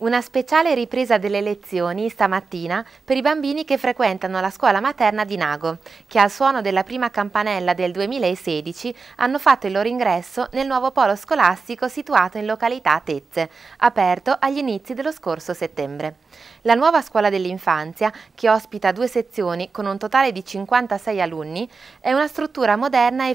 Una speciale ripresa delle lezioni stamattina per i bambini che frequentano la scuola materna di Nago, che al suono della prima campanella del 2016 hanno fatto il loro ingresso nel nuovo polo scolastico situato in località Tezze, aperto agli inizi dello scorso settembre. La nuova scuola dell'infanzia, che ospita due sezioni con un totale di 56 alunni, è una struttura moderna e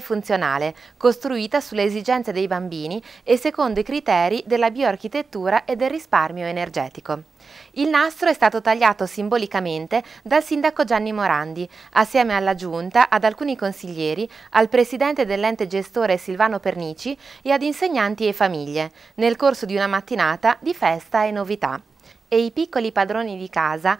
funzionale, costruita sulle esigenze dei bambini e secondo i criteri della bioarchitettura e del risparmio energetico energetico. Il nastro è stato tagliato simbolicamente dal sindaco Gianni Morandi, assieme alla giunta, ad alcuni consiglieri, al presidente dell'ente gestore Silvano Pernici e ad insegnanti e famiglie, nel corso di una mattinata di festa e novità e i piccoli padroni di casa,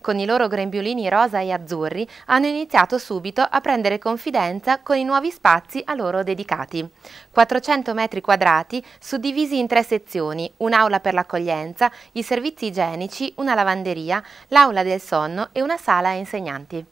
con i loro grembiulini rosa e azzurri, hanno iniziato subito a prendere confidenza con i nuovi spazi a loro dedicati. 400 metri quadrati suddivisi in tre sezioni, un'aula per l'accoglienza, i servizi igienici, una lavanderia, l'aula del sonno e una sala a insegnanti.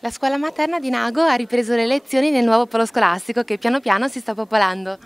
La scuola materna di Nago ha ripreso le lezioni nel nuovo polo scolastico che piano piano si sta popolando.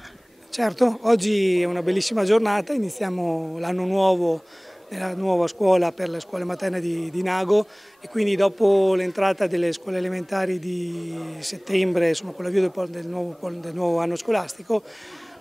Certo, oggi è una bellissima giornata, iniziamo l'anno nuovo nella nuova scuola per le scuole materne di, di Nago e quindi dopo l'entrata delle scuole elementari di settembre, insomma con l'avvio del, del, del, nuovo anno scolastico,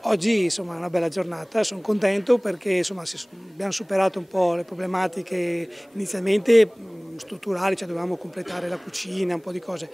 oggi insomma, è una bella giornata, sono contento perché insomma, abbiamo superato un po' le problematiche inizialmente strutturali, cioè dovevamo completare la cucina, un po' di cose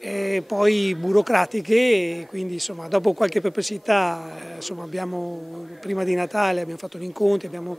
e poi burocratiche, quindi insomma, dopo qualche perplessità, insomma, abbiamo, prima di Natale abbiamo fatto gli incontri, abbiamo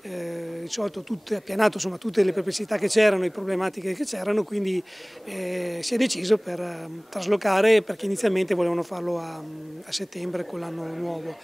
eh, risolto tutte, appianato insomma, tutte le perplessità che c'erano, le problematiche che c'erano, quindi eh, si è deciso per eh, traslocare perché inizialmente volevano farlo a, a settembre con l'anno nuovo.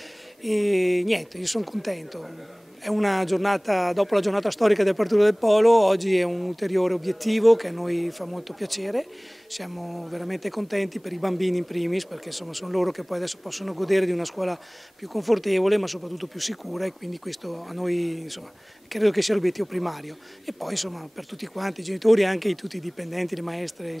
E niente, io sono contento. È una giornata, dopo la giornata storica di apertura del Polo, oggi è un ulteriore obiettivo che a noi fa molto piacere, siamo veramente contenti per i bambini in primis perché insomma, sono loro che poi adesso possono godere di una scuola più confortevole ma soprattutto più sicura e quindi questo a noi insomma, credo che sia l'obiettivo primario e poi insomma, per tutti quanti, i genitori anche tutti i dipendenti, le maestre, i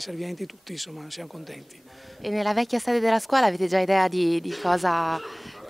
servienti, tutti insomma, siamo contenti. E nella vecchia sede della scuola avete già idea di, di, cosa,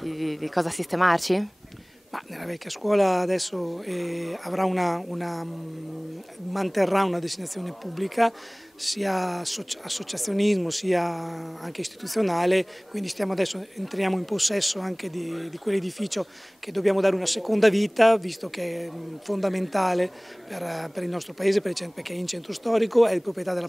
di, di cosa sistemarci? Ma nella vecchia scuola adesso eh, una, una, mm, manterrà una destinazione pubblica sia associazionismo sia anche istituzionale, quindi adesso entriamo in possesso anche di, di quell'edificio che dobbiamo dare una seconda vita, visto che è mm, fondamentale per, per il nostro paese, perché è in centro storico, è di proprietà della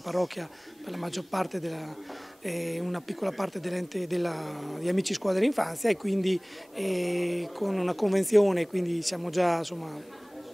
parrocchia per la maggior parte della una piccola parte dell'ente di Amici Scuola dell'Infanzia e quindi eh, con una convenzione, quindi siamo già insomma,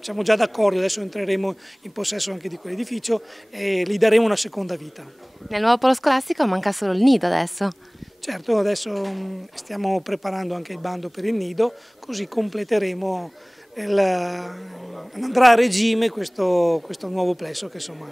siamo già d'accordo, adesso entreremo in possesso anche di quell'edificio e gli daremo una seconda vita. Nel nuovo polo scolastico manca solo il nido adesso? Certo, adesso mm, stiamo preparando anche il bando per il nido, così completeremo, il, andrà a regime questo, questo nuovo plesso che insomma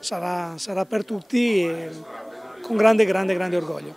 sarà, sarà per tutti con grande, grande, grande orgoglio.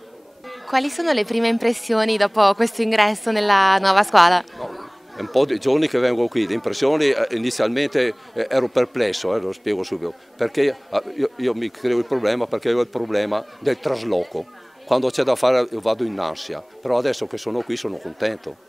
Quali sono le prime impressioni dopo questo ingresso nella nuova scuola? No, è un po' di giorni che vengo qui, le impressioni eh, inizialmente eh, ero perplesso, eh, lo spiego subito, perché eh, io, io, mi creo il problema perché ho il problema del trasloco. Quando c'è da fare io vado in ansia, però adesso che sono qui sono contento.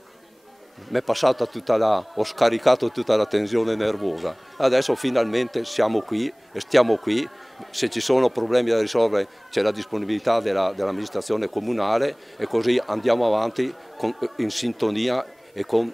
Mi è passata tutta la, ho scaricato tutta la tensione nervosa. Adesso finalmente siamo qui e stiamo qui se ci sono problemi da risolvere c'è la disponibilità dell'amministrazione dell comunale e così andiamo avanti con, in sintonia e con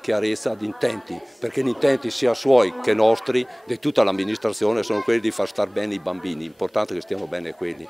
chiarezza di intenti, perché gli intenti sia suoi che nostri, di tutta l'amministrazione, sono quelli di far star bene i bambini, l'importante è che stiano bene quelli.